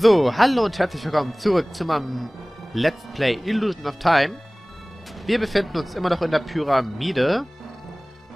So, hallo und herzlich willkommen zurück zu meinem Let's Play Illusion of Time. Wir befinden uns immer noch in der Pyramide.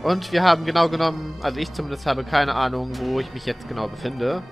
Und wir haben genau genommen, also ich zumindest habe keine Ahnung, wo ich mich jetzt genau befinde.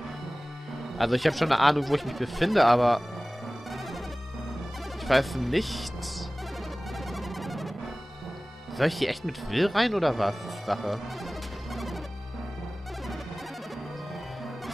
Also ich habe schon eine Ahnung, wo ich mich befinde, aber ich weiß nicht. Soll ich hier echt mit Will rein oder was? Das ist Sache.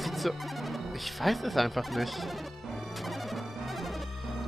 Sieht so... Ich weiß es einfach nicht.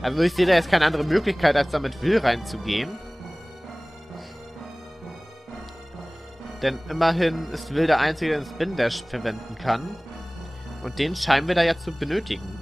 Also ich sehe da jetzt keine andere Möglichkeit, als da mit Will reinzugehen. Denn immerhin ist Will der Einzige, der den Spin Dash verwenden kann. Und den scheinen wir da ja zu benötigen.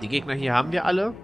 Die Gegner hier haben wir alle.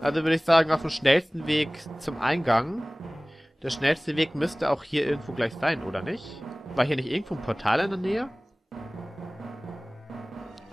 Also würde ich sagen, auf dem schnellsten Weg zum Eingang. Der schnellste Weg müsste auch hier irgendwo gleich sein, oder nicht? War hier nicht irgendwo ein Portal in der Nähe?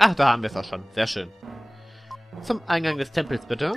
Ach, da haben wir es auch schon. Sehr schön. Zum Eingang des Tempels, bitte.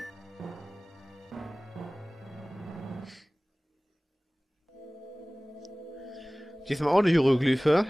Diesmal ohne Hieroglyphe.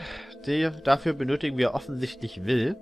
Die, dafür benötigen wir offensichtlich Will.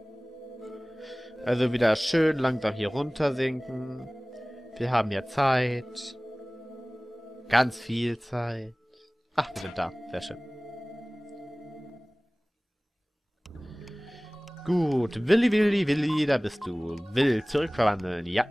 Also wieder schön langsam hier runter sinken. Wir haben ja Zeit. Ganz viel Zeit. Ach, wir sind da. Sehr schön. Gut. Willi, Willi, Willi, da bist du. Will, zurückverwandeln. Ja.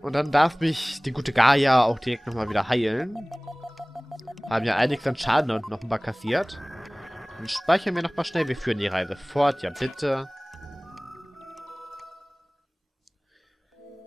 Und dann darf mich die gute Gaia auch direkt nochmal wieder heilen. Haben ja einiges an Schaden und noch ein paar kassiert. Dann speichern wir nochmal schnell. Wir führen die Reise fort. Ja, bitte.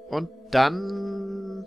Und dann...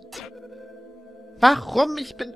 Warum? Ich bin...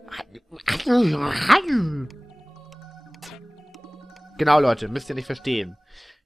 Genau, Leute. Müsst ihr nicht verstehen.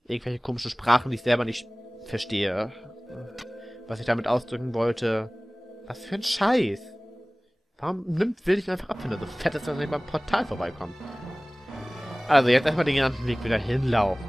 Irgendwelche komischen Sprachen, die ich selber nicht verstehe. Was ich damit ausdrücken wollte. Was für ein Scheiß. Warum nimmt Will ich einfach ab, wenn er so fett ist, dass er nicht beim Portal vorbeikommt? Also jetzt erstmal den ganzen Weg wieder hinlaufen.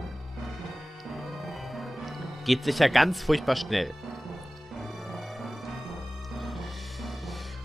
Geht sicher ganz furchtbar schnell.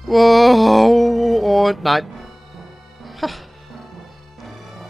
Wow, und nein.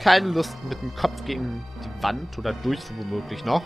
Keine Lust mit dem Kopf gegen die Wand oder durch womöglich noch.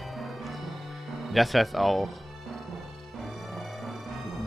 Das heißt auch.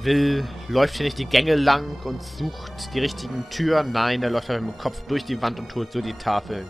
Will läuft hier nicht die Gänge lang und sucht die richtigen Türen. Nein, der läuft halt mit dem Kopf durch die Wand und holt so die Tafeln.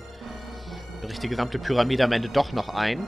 Bricht die gesamte Pyramide am Ende doch noch ein.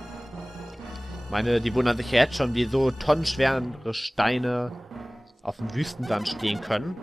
Ich meine, die wundern sich ja jetzt schon, wie so tonnenschwere Steine auf dem Wüstensand stehen können.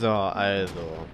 So, also.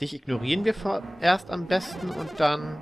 Dich ignorieren wir vorerst am besten und dann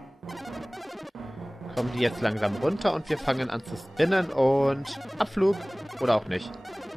kommen die jetzt langsam runter und wir fangen an zu spinnen und Abflug. Oder auch nicht.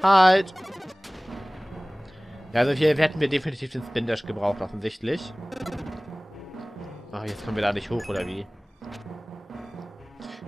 Halt! Ja, also hier hätten wir definitiv den Spin Dash gebraucht, offensichtlich. Ach, jetzt kommen wir da nicht hoch, oder wie?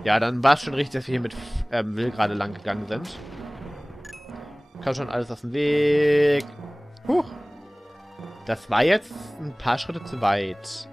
Ja, dann war es schon richtig, dass wir hier mit ähm, Will gerade lang gegangen sind. Kann schon alles aus dem Weg. Huch. Das war jetzt ein paar Schritte zu weit.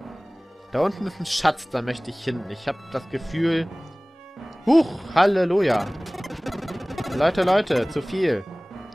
Da unten ist ein Schatz, da möchte ich hin. Ich habe das Gefühl... Huch, Halleluja. Leute, Leute, zu viel.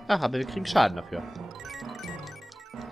Ach, aber wir kriegen Schaden dafür.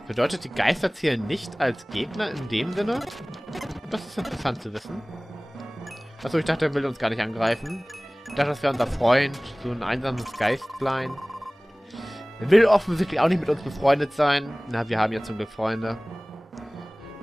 Bedeutet, die Geister zählen nicht als Gegner in dem Sinne? Das ist interessant zu wissen. Achso, ich dachte, er will uns gar nicht angreifen. Ich dachte, das wäre unser Freund. So ein einsames Geistlein. Will offensichtlich auch nicht mit uns befreundet sein. Na, wir haben ja zum Glück Freunde.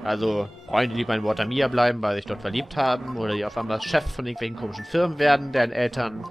Also Freunde, die bei Watermia bleiben, weil sich dort verliebt haben. Oder die auf einmal Chef von irgendwelchen komischen Firmen werden, deren Eltern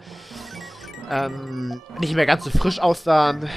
ähm, nicht mehr ganz so frisch aussahen.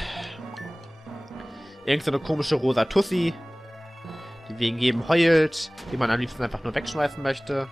Irgend so eine komische rosa Tussi, die wegen jedem heult, die man am liebsten einfach nur wegschmeißen möchte.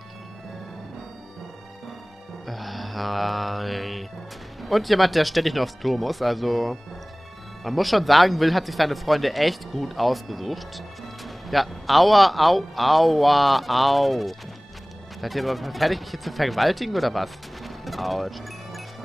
Und jemand, der ständig nur aufs Klo muss, also... Man muss schon sagen, Will hat sich seine Freunde echt gut ausgesucht. Ja, aua, au, aua, au. Seid ihr aber fertig, mich hier zu vergewaltigen, oder was? Autsch.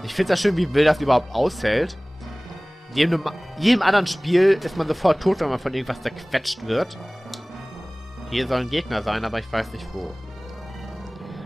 Ich finde es ja schön, wie Will das überhaupt aushält. In jedem, jedem anderen Spiel ist man sofort tot, wenn man von irgendwas zerquetscht wird. Hier sollen Gegner sein, aber ich weiß nicht wo.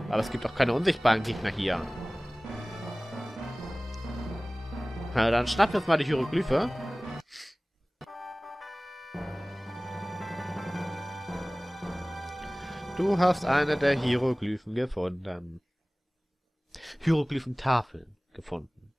Aber es gibt auch keine unsichtbaren Gegner hier. Na, dann schnappen wir uns mal die Du hast eine der Hieroglyphen gefunden. Hieroglyphentafeln gefunden.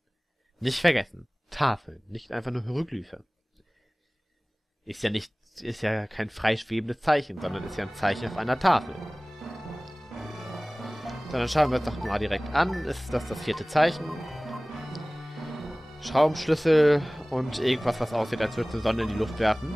Nicht vergessen. Tafeln, nicht einfach nur Hieroglyphe. Ist ja nicht, ist ja kein freischwebendes Zeichen, sondern ist ja ein Zeichen auf einer Tafel. So, dann schauen wir uns doch mal direkt an. Ist das das vierte Zeichen? Schraubenschlüssel und irgendwas, was aussieht, als würde eine Sonne in die Luft werfen.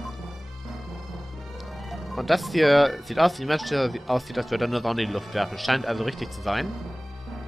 Und das hier sieht aus, wie ein Mensch aussieht, als würde eine Sonne in die Luft werfen. Scheint also richtig zu sein.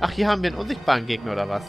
Ach, hier haben wir einen unsichtbaren Gegner, oder was?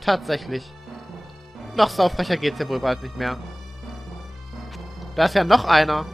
Tatsächlich. Noch saufrecher geht's ja wohl bald nicht mehr. Da ist ja noch einer.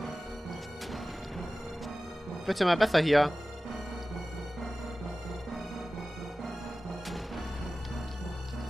Wird ja mal besser hier.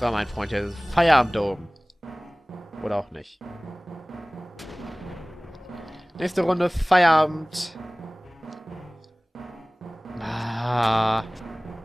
So, mein Freund, jetzt ist Feierabend oben. Oder auch nicht. Nächste Runde Feierabend. Ah.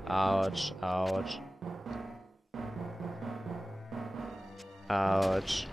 Autsch, ouch. Autsch.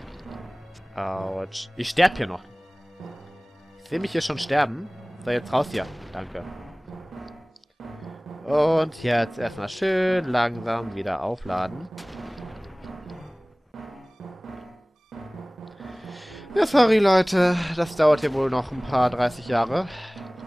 Autsch. Ich sterbe hier noch. Ich sehe mich hier schon sterben. So, jetzt raus hier. Danke. Und jetzt erstmal schön langsam wieder aufladen. Ja, sorry Leute. Das dauert hier wohl noch ein paar 30 Jahre.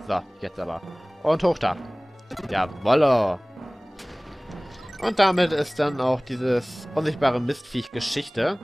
So, jetzt aber. Und hoch da. Jawolle. Und damit ist dann auch dieses unsichtbare Mistviech Geschichte.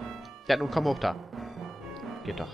Ja, nun komm hoch da. Geht doch.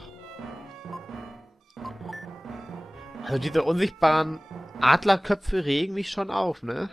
Also diese unsichtbaren Adlerköpfe regen mich schon auf, ne?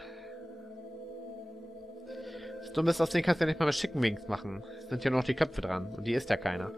Das Dumme ist, aus denen kannst du ja nicht mal mit Wings machen. Sind ja nur noch die Köpfe dran. Und die ist ja keiner.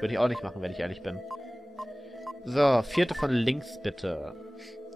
Würde ich auch nicht machen, wenn ich ehrlich bin. So, vierte von links bitte.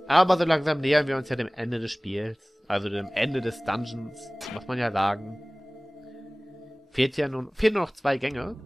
Aber so langsam nähern wir uns ja dem Ende des Spiels. Also dem Ende des Dungeons, muss man ja sagen. Fehlt ja nun, fehlen nur noch zwei Gänge.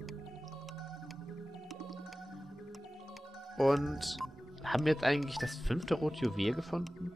Und haben wir jetzt eigentlich das fünfte Rote Juwel gefunden?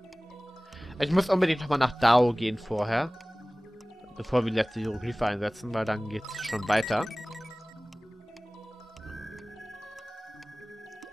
Ich muss unbedingt nochmal nach Dao gehen vorher. Bevor wir die letzte Hieroglyphe einsetzen, weil dann geht es schon weiter.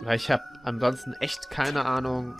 Weil ich habe ansonsten echt keine Ahnung,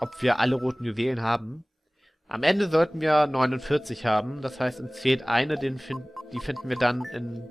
ob wir alle roten Juwelen haben. Am Ende sollten wir 49 haben. Das heißt, uns fehlt eine, den find, die finden wir dann in,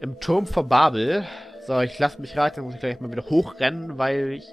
im Turm vor Babel. So, ich lasse mich reiten, dann muss ich gleich mal wieder hochrennen, weil ich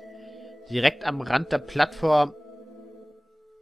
direkt am Rand der Plattform...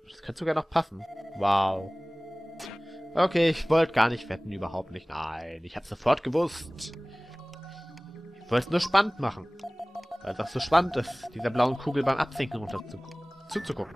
Das könnte sogar noch passen. Wow. Okay, ich wollte gar nicht wetten, überhaupt nicht. Nein, ich habe sofort gewusst. Ich wollte es nur spannend machen. Weil auch so spannend ist, dieser blauen Kugel beim Absinken runter zu, zuzugucken.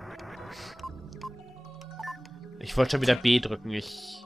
Ich wollte schon wieder B drücken. Ich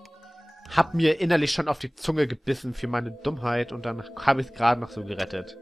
hab mir innerlich schon auf die Zunge gebissen für meine Dummheit und dann habe ich es gerade noch so gerettet.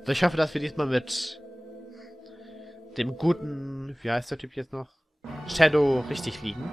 Also ich hoffe, dass wir diesmal mit dem guten, wie heißt der Typ jetzt noch? Shadow richtig liegen.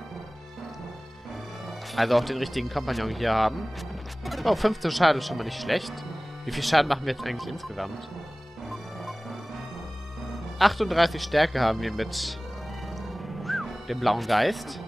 Also auch den richtigen Kompagnon hier haben. Oh, 15 Schaden ist schon mal nicht schlecht. Wie viel Schaden machen wir jetzt eigentlich insgesamt? 38 Stärke haben wir mit dem blauen Geist.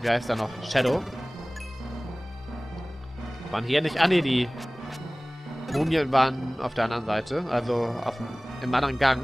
Wie heißt er noch? Shadow. Waren hier nicht... Ah, nee, die Mumien waren auf der anderen Seite. Also auf dem, im anderen Gang.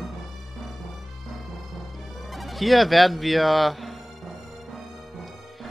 Hier werden wir...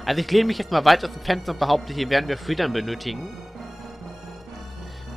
Also ich lehne mich jetzt mal weit aus dem Fenster und behaupte, hier werden wir Freedom benötigen.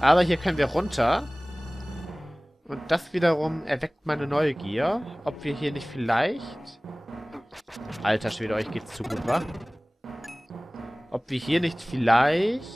Aber hier können wir runter. Und das wiederum erweckt meine Neugier, ob wir hier nicht vielleicht... Alter Schwede, euch geht's zu gut, wa? Ob wir hier nicht vielleicht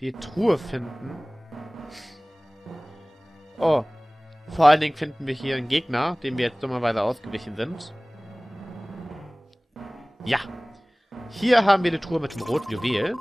die Truhe finden. Oh. Vor allen Dingen finden wir hier einen Gegner, dem wir jetzt dummerweise ausgewichen sind. Ja. Hier haben wir die Truhe mit dem roten Juwel.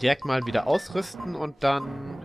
Direkt mal wieder ausrüsten und dann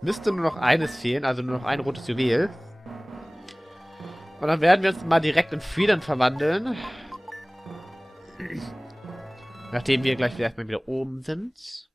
müsste nur noch eines fehlen, also nur noch ein rotes Juwel. Und dann werden wir uns mal direkt in Frieden verwandeln. Nachdem wir gleich erstmal wieder oben sind.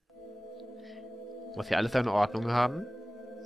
Muss hier alles seine Ordnung haben.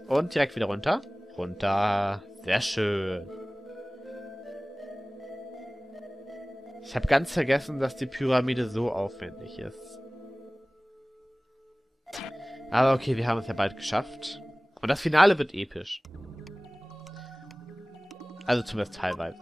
Und direkt wieder runter. Runter. Sehr schön. Ich habe ganz vergessen, dass die Pyramide so aufwendig ist. Aber okay, wir haben es ja bald geschafft. Und das Finale wird episch. Also zumindest teilweise.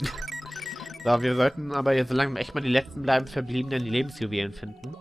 so, wir sollten aber jetzt so lange echt mal die letzten bleiben verbliebenen Lebensjuwelen finden.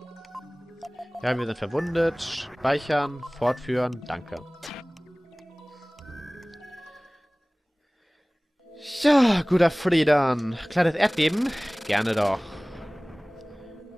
Ja, wir sind verwundet. Speichern, fortführen. Danke. Ja, guter Friedan. Kleines Erdbeben? Gerne doch.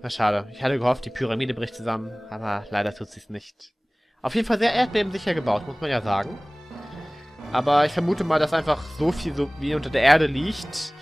Na schade. Ich hatte gehofft, die Pyramide bricht zusammen, aber leider tut sie es nicht. Auf jeden Fall sehr erdbebensicher gebaut, muss man ja sagen. Aber ich vermute mal, dass einfach so viel so wie unter der Erde liegt.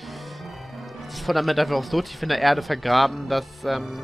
Das Fundament einfach auch so tief in der Erde vergraben, dass ähm,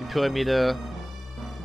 die Pyramide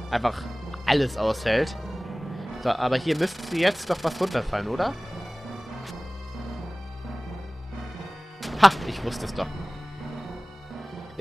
einfach alles aushält. So, aber hier müsste jetzt doch was runterfallen, oder? Ha, ich wusste es doch.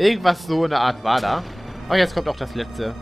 Irgendwas so in der Art war da. Oh, jetzt kommt auch das letzte.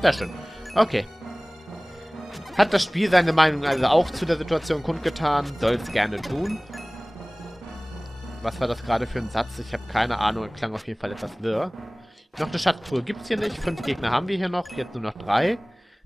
Sehr schön. Okay. Hat das Spiel seine Meinung also auch zu der Situation kundgetan? Soll es gerne tun. Was war das gerade für ein Satz? Ich habe keine Ahnung. Klang auf jeden Fall etwas wirr. Noch eine Schatztruhe gibt es hier nicht. Fünf Gegner haben wir hier noch. Jetzt nur noch drei.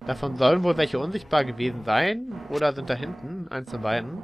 Davon sollen wohl welche unsichtbar gewesen sein. Oder sind da hinten? Eins von beiden.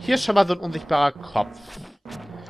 Hier ist schon mal so ein unsichtbarer Kopf.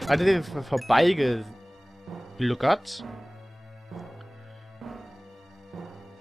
Also den ist vorbeigegluckert.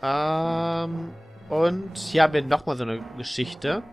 Ähm, und hier haben wir nochmal so eine Geschichte.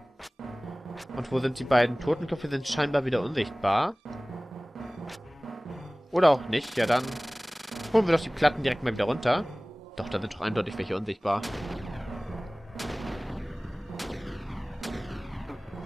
Und wo sind die beiden Totenköpfe? Sind scheinbar wieder unsichtbar. Oder auch nicht. Ja, dann holen wir doch die Platten direkt mal wieder runter. Doch, da sind doch eindeutig welche unsichtbar.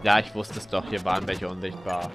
Ja, ich wusste es doch. Hier waren welche unsichtbar.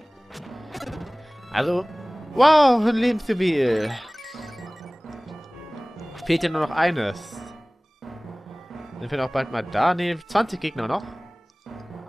Also, wow, ein Lebensjuwel. Fehlt ja nur noch eines. Sind wir noch bald mal da? Ne, 20 Gegner noch.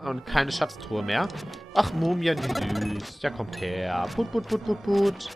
Und keine Schatztruhe mehr. Ach, Mumien, wie süß. Der kommt her. Put, put, put, put, put.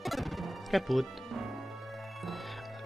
Kaputt.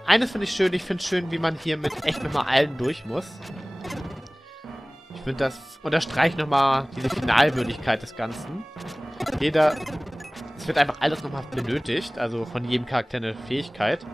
Eines finde ich schön. Ich finde schön, wie man hier mit echt nochmal allen durch muss finde, das unterstreicht nochmal diese Finalwürdigkeit des Ganzen. Jeder... Wird einfach alles nochmal benötigt. Also von jedem Charakter eine Fähigkeit.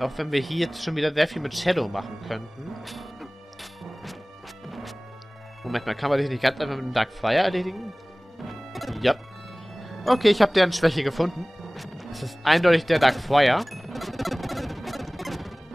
Auch wenn wir hier jetzt schon wieder sehr viel mit Shadow machen könnten. Moment mal, kann man dich nicht ganz einfach mit dem Dark Fire erledigen? Ja. Okay, ich habe deren Schwäche gefunden. Es ist eindeutig der Dark Fire.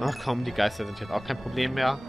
Ach komm, die Geister sind jetzt auch kein Problem mehr.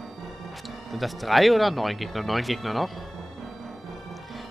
Sind das drei oder neun Gegner? Neun Gegner noch.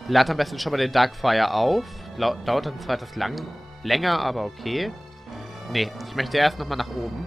Lad am besten schon mal den Darkfire auf. Dauert dann zwar etwas lang, länger, aber okay. Nee, ich möchte erst nochmal nach oben.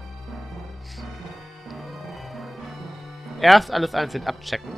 Erst alles einzeln abchecken.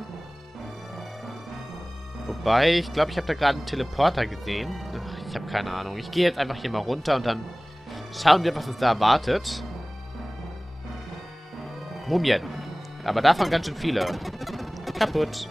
Wobei, ich glaube, ich habe da gerade einen Teleporter gesehen. Ach, ich habe keine Ahnung. Ich gehe jetzt einfach hier mal runter und dann schauen wir, was uns da erwartet. Mumien. Aber davon ganz schön viele. Kaputt.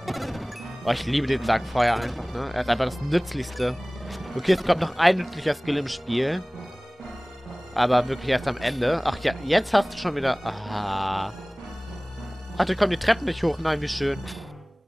Oh, ich liebe den Darkfire einfach, ne? Er ist einfach das Nützlichste. Okay, es kommt noch ein nützlicher Skill im Spiel. Aber wirklich erst am Ende. Ach ja, jetzt hast du schon wieder... Aha. Warte, kommen die Treppen nicht hoch. Nein, wie schön.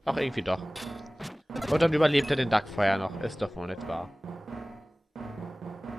Ach, irgendwie doch. Und dann überlebt er den Darkfire noch. Ist doch wohl nicht wahr.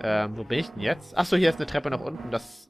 Ähm, wo bin ich denn jetzt? Achso, hier ist eine Treppe nach unten. Das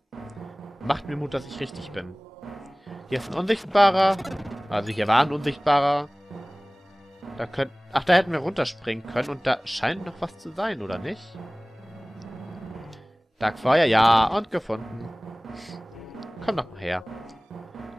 macht mir Mut, dass ich richtig bin. Hier ist ein Unsichtbarer. Also hier war ein Unsichtbarer. Da können... Ach, da hätten wir runterspringen können. Und da scheint noch was zu sein, oder nicht? Darkfire, ja. Und gefunden. Komm doch mal her.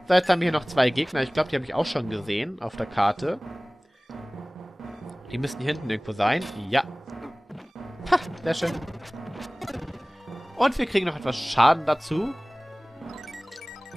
So, jetzt haben wir hier noch zwei Gegner. Ich glaube, die habe ich auch schon gesehen auf der Karte. Die müssten hier hinten irgendwo sein. Ja. Ha, sehr schön. Und wir kriegen noch etwas Schaden dazu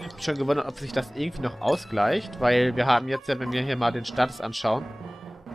habe mich schon gewundert, ob sich das irgendwie noch ausgleicht, weil wir haben jetzt ja, wenn wir hier mal den Status anschauen,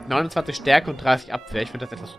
29 Stärke und 30 Abwehr. Ich finde das etwas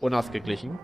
unausgeglichen.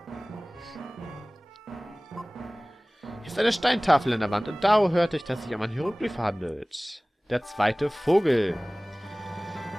Hier ist eine Steintafel in der Wand und da hörte ich, dass sich um ein Hieroglyph handelt. Der zweite Vogel.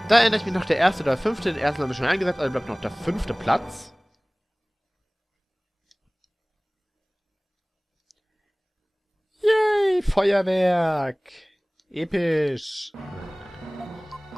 Da erinnere ich mich noch, der erste oder fünfte. Den ersten haben wir schon eingesetzt, also bleibt noch der fünfte Platz. Feuerwerk! Episch!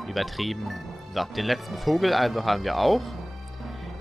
Übertrieben. So, den letzten Vogel also haben wir auch.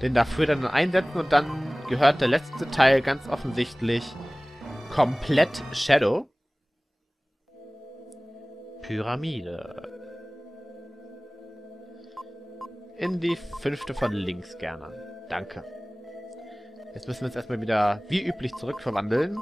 Den dafür dann einsetzen und dann gehört der letzte Teil ganz offensichtlich komplett Shadow. Pyramide. In die fünfte von links gerne. Danke. Jetzt müssen wir uns erstmal wieder wie üblich zurückverwandeln.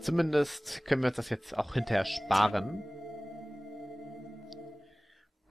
Zumindest können wir uns das jetzt auch hinterher sparen.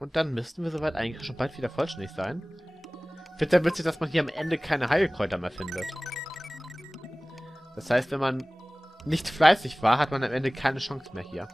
Und dann müssten wir soweit eigentlich schon bald wieder vollständig sein. Wird sehr witzig, dass man hier am Ende keine Heilkräuter mehr findet. Das heißt, wenn man nicht fleißig war, hat man am Ende keine Chance mehr hier.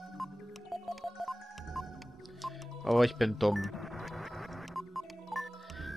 Oh, ich bin dumm.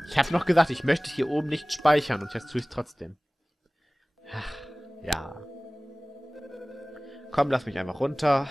Ich habe noch gesagt, ich möchte hier oben nicht speichern und jetzt tue ich es trotzdem. Ach, ja. Komm, lass mich einfach runter.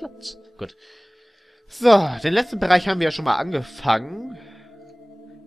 Platz. Gut. So, den letzten Bereich haben wir ja schon mal angefangen.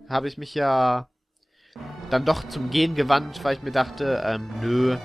Habe ich mich ja dann doch zum Gehen gewandt, weil ich mir dachte, ähm, nö.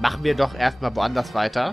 Machen wir doch erstmal woanders weiter.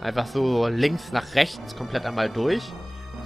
Einfach so links nach rechts komplett einmal durch.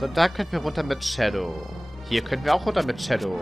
So, da könnten wir runter mit Shadow. Hier könnten wir auch runter mit Shadow.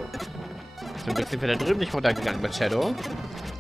Zum Glück sind wir da drüben nicht runtergegangen mit Shadow.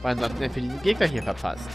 Weil ansonsten hätten wir diesen Gegner hier verpasst.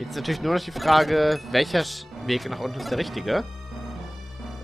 Jetzt natürlich nur noch die Frage, welcher Weg nach unten ist der richtige.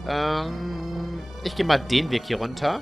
Ähm, ich gehe mal den Weg hier runter.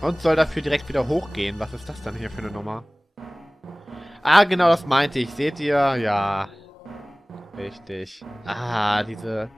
Und soll dafür direkt wieder hochgehen. Was ist das dann hier für eine Nummer? Ah, genau, das meinte ich. Seht ihr? Ja. Richtig. Ah, diese...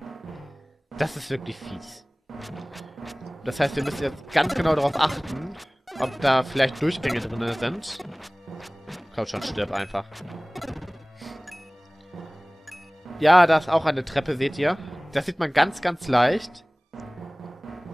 Das ist wirklich fies. Das heißt, wir müssen jetzt ganz genau darauf achten, ob da vielleicht Durchgänge drin sind. Komm schon, stirb einfach. Ja, da ist auch eine Treppe, seht ihr? Das sieht man ganz, ganz leicht.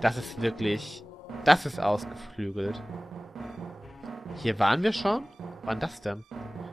Das ist wirklich... Das ist ausgeflügelt. Hier waren wir schon? Wann das denn?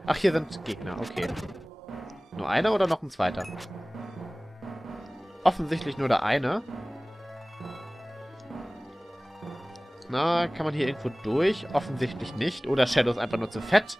Ach, hier sind Gegner. Okay. Nur einer oder noch ein zweiter? Offensichtlich nur der eine. Na, kann man hier irgendwo durch? Offensichtlich nicht. Oder Shadow ist einfach nur zu fett.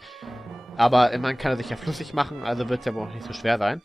Aber immerhin kann er sich ja flüssig machen, also wird es ja wohl auch nicht so schwer sein.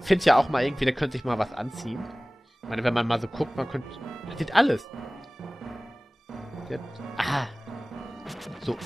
Finde ja auch mal irgendwie, der könnte sich mal was anziehen. Ich meine, wenn man mal so guckt, man könnte... Das sieht alles. Der, ah. So.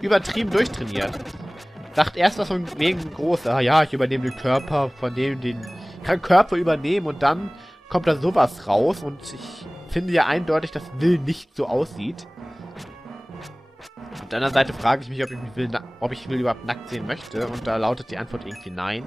Übertrieben durchtrainiert. Sagt erst was von wegen groß. Ah ja, ich übernehme den Körper von dem, den... Ich kann Körper übernehmen und dann kommt da sowas raus und ich finde ja eindeutig, dass Will nicht so aussieht. Auf der anderen Seite frage ich mich, ob ich, Will, ob ich Will überhaupt nackt sehen möchte. Und da lautet die Antwort irgendwie nein.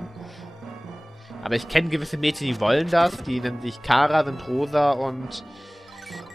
Aber ich kenne gewisse Mädchen, die wollen das. Die nennen sich Kara, sind rosa und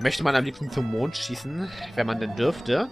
möchte man am liebsten zum Mond schießen, wenn man denn dürfte.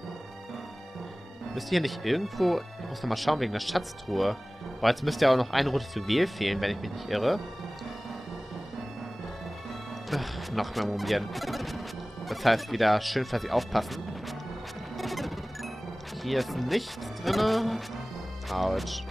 Müsste hier nicht irgendwo... Ich muss nochmal schauen wegen der Schatztruhe. Aber jetzt müsste ja auch noch ein rotes Juwel fehlen, wenn ich mich nicht irre. Noch mehr Mumien. Das heißt, wieder schön für aufpassen. Hier ist nichts drin. Autsch.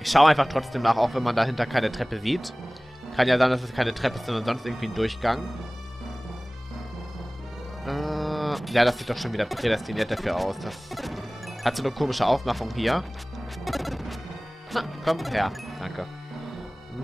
Ich schaue einfach trotzdem nach, auch wenn man dahinter keine Treppe sieht. Kann ja sein, dass es keine Treppe ist, sondern sonst irgendwie ein Durchgang. Äh, ja, das sieht doch schon wieder prädestiniert dafür aus. Das hat so eine komische Aufmachung hier. Na, komm her. Danke.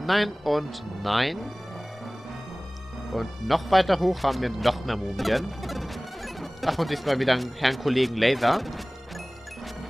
Nein und nein. Und noch weiter hoch haben wir noch mehr Mumien. Ach, und diesmal wieder einen Herrn Kollegen Laser.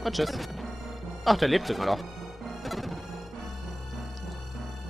Und tschüss. Ach, der lebt sogar noch.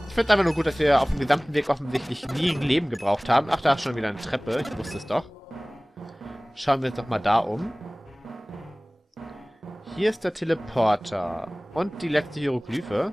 Ich finde einfach nur gut, dass wir auf dem gesamten Weg offensichtlich nie ein Leben gebraucht haben. Ach, da ist schon wieder eine Treppe. Ich wusste es doch. Schauen wir uns doch mal da um. Hier ist der Teleporter. Und die letzte Hieroglyphe.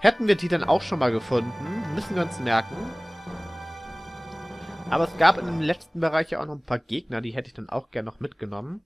Hätten wir die dann auch schon mal gefunden, müssen wir uns merken. Aber es gab in dem letzten Bereich ja auch noch ein paar Gegner, die hätte ich dann auch gerne noch mitgenommen.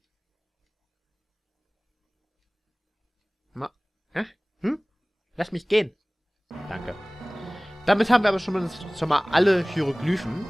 Hä? Hm? Lass mich gehen. Danke. Damit haben wir aber schon mal, schon mal alle Hieroglyphen.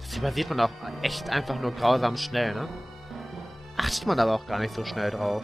Das übersieht man auch echt einfach nur grausam schnell, ne? Achtet man aber auch gar nicht so schnell drauf.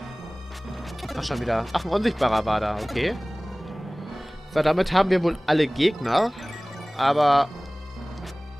Ach, schon wieder. Ach, ein Unsichtbarer war da, okay. So, damit haben wir wohl alle Gegner. Aber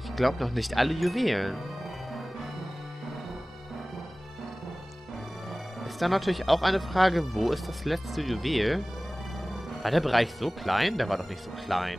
ich glaube noch nicht alle Juwelen. Ist dann natürlich auch eine Frage, wo ist das letzte Juwel? War der Bereich so klein? Der war doch nicht so klein.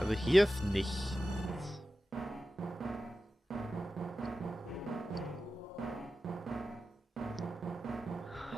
Also hier ist nichts.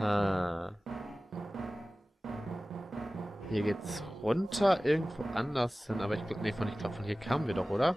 Ha. Hier geht's runter irgendwo anders hin, aber ich glaube, nee, von, ich glaube, von hier kamen wir doch, oder?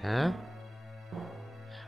Hä?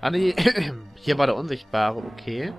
Ah, nee, hier war der Unsichtbare, okay.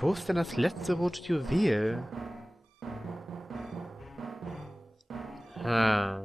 Wo ist denn das letzte rote Juwel? Ha.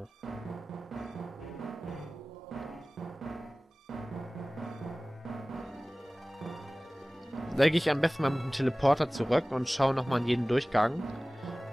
Da gehe ich am besten mal mit dem Teleporter zurück und schaue nochmal in jeden Durchgang.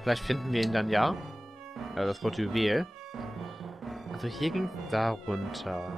Vielleicht finden wir ihn dann ja. Also das rote Juwel. Also hier ging es da runter.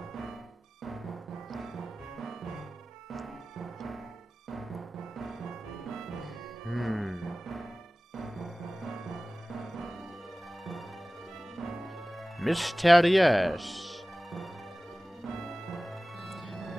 Hm. Mysteriös.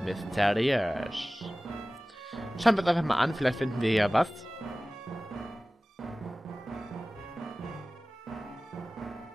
Mysteriös. Schauen wir uns einfach mal an, vielleicht finden wir ja was.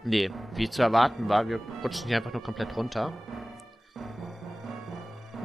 Nee, wie zu erwarten war, wir rutschen hier einfach nur komplett runter.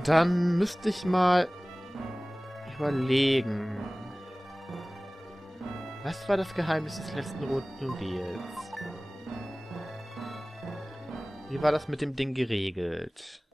Dann müsste ich mal überlegen. Was war das Geheimnis des letzten roten Juwels? Wie war das mit dem Ding geregelt?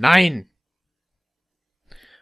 Nein!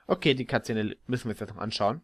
Okay, die Cutscene müssen wir uns jetzt noch anschauen.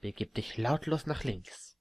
Begib dich lautlos nach links.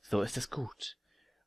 So ist es gut.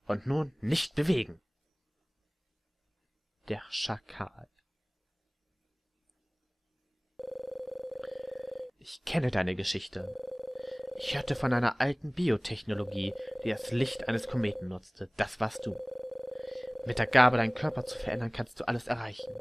Und nun nicht bewegen. Der Schakal. Ich kenne deine Geschichte. Ich hörte von einer alten Biotechnologie, die das Licht eines Kometen nutzte. Das warst du. Mit der Gabe, deinen Körper zu verändern, kannst du alles erreichen.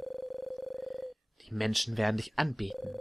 Die Menschen werden dich anbeten.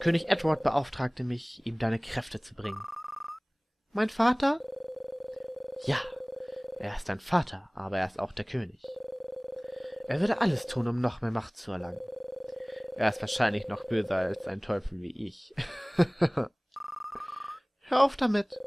König Edward beauftragte mich, ihm deine Kräfte zu bringen. Mein Vater? Ja, er ist dein Vater, aber er ist auch der König. Er würde alles tun, um noch mehr Macht zu erlangen. Er ist wahrscheinlich noch böser als ein Teufel wie ich. Hör auf damit.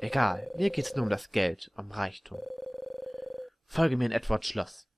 Egal, mir geht's nur um das Geld, um Reichtum. Folge mir in Edwards Schloss.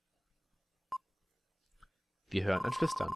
Wir hören ein Flüstern.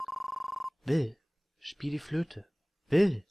Will, spiel die Flöte. Will.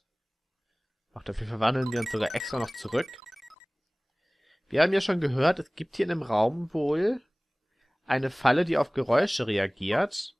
Auch dafür verwandeln wir uns sogar extra noch zurück. Wir haben ja schon gehört, es gibt hier in dem Raum wohl eine Falle, die auf Geräusche reagiert.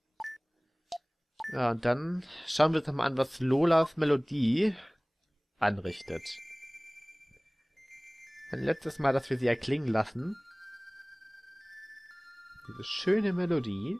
Ja, und dann schauen wir uns nochmal an, was Lolas Melodie anrichtet. Ein letztes Mal, dass wir sie erklingen lassen. Diese schöne Melodie.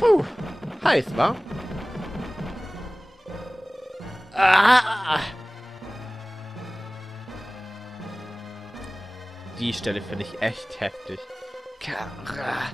Puh, heiß, wa? Ah! Die Stelle finde ich echt heftig. Kara,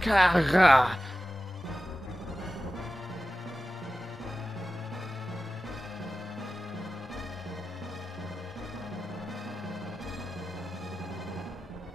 Kara.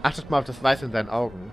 Achtet mal auf das Weiß in seinen Augen.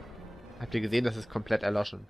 Habt ihr gesehen, das ist komplett erloschen.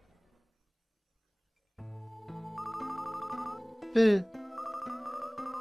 Will.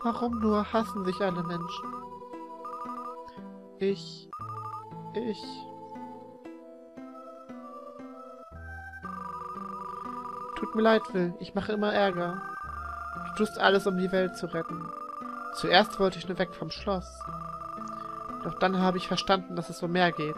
Warum nur hassen sich alle Menschen? Ich. Ich. Tut mir leid, Will. Ich mache immer Ärger. Du tust alles, um die Welt zu retten. Zuerst wollte ich nur weg vom Schloss. Doch dann habe ich verstanden, dass es um mehr geht.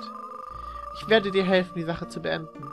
Ich werde dir helfen, die Sache zu beenden.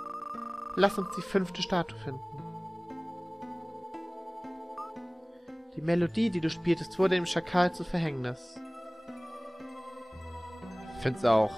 Lass uns die fünfte Statue finden. Die Melodie, die du spieltest, wurde dem Schakal zu Verhängnis. Find's auch.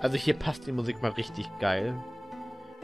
Also hier passt die Musik mal richtig geil.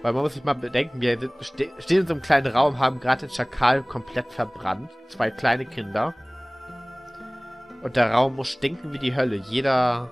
Weil man muss sich mal bedenken, wir ste stehen in so einem kleinen Raum, haben gerade den Schakal komplett verbrannt. Zwei kleine Kinder. Und der Raum muss stinken wie die Hölle. Jeder...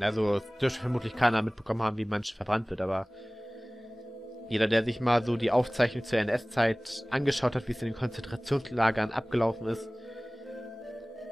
Also, es dürfte vermutlich keiner mitbekommen haben, wie manche verbrannt wird, aber... Jeder, der sich mal so die Aufzeichnung zur NS-Zeit angeschaut hat, wie es in den Konzentrationslagern abgelaufen ist,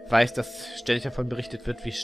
weiß, dass ständig davon berichtet wird, wie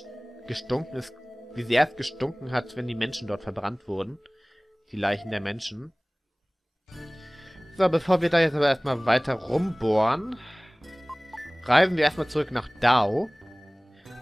gestunken es, wie sehr es gestunken hat, wenn die Menschen dort verbrannt wurden. Die Leichen der Menschen. So, bevor wir da jetzt aber erstmal weiter rumbohren, reisen wir erstmal zurück nach Dao.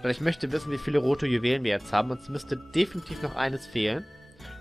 Weil ich möchte wissen, wie viele rote Juwelen wir jetzt haben. Uns müsste definitiv noch eines fehlen.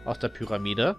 Aus der Pyramide.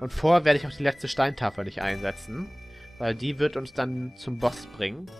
Und vorher werde ich auch die letzte Steintafel nicht einsetzen. Weil die wird uns dann zum Boss bringen.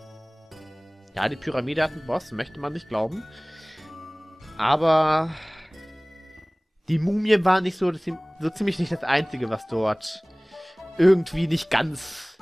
Ja, die Pyramide hat einen Boss, möchte man nicht glauben. Aber die Mumie war nicht so, so ziemlich nicht das Einzige, was dort irgendwie nicht ganz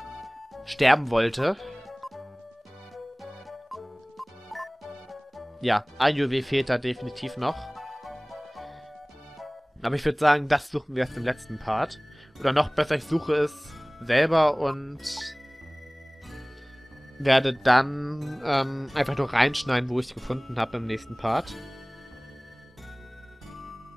sterben wollte. Ja, ein Juwel fehlt da definitiv noch. Aber ich würde sagen, das suchen wir erst im letzten Part. Oder noch besser, ich suche es selber und werde dann ähm, einfach nur reinschneiden, wo ich es gefunden habe im nächsten Part.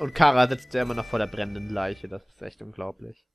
Und Kara sitzt ja immer noch vor der brennenden Leiche. Das ist echt unglaublich.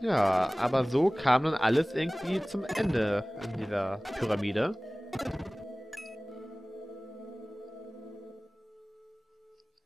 Ja, aber so kam dann alles irgendwie zum Ende in dieser Pyramide.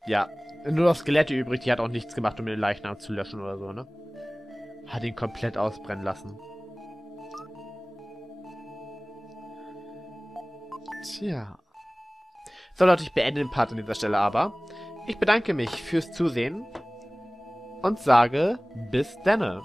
Ja, nur noch Skelette übrig, die hat auch nichts gemacht, um den Leichnam zu löschen oder so, ne? Hat ihn komplett ausbrennen lassen. Tja. So Leute, ich beende den Part an dieser Stelle aber. Ich bedanke mich fürs Zusehen und sage bis denne.